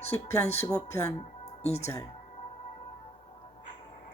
시편 15편 2절.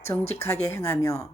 정직하게 행하며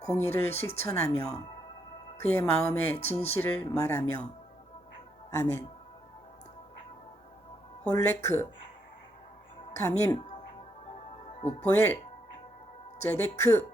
공의를 실천하며 그의 마음에 진실을 말하며. 아멘. 홀레크 담임 우포엘 제데크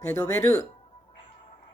베도베르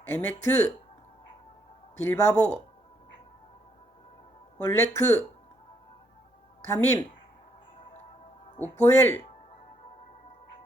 에메트 빌바보. 홀레크 담임 우포엘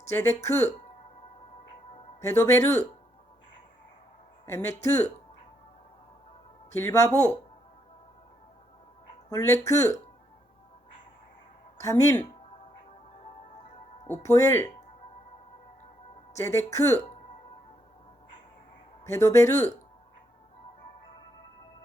제데크 베도베르 에메트 빌바보 홀레크 담임 우포엘 제데크 베도베르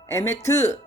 에메트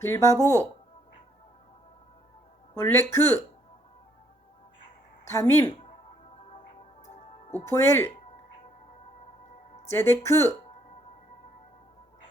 빌바보 홀레크 담임 우포엘 제데크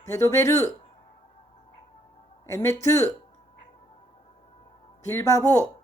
베도베르 에메트 빌바보.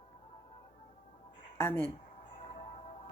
아멘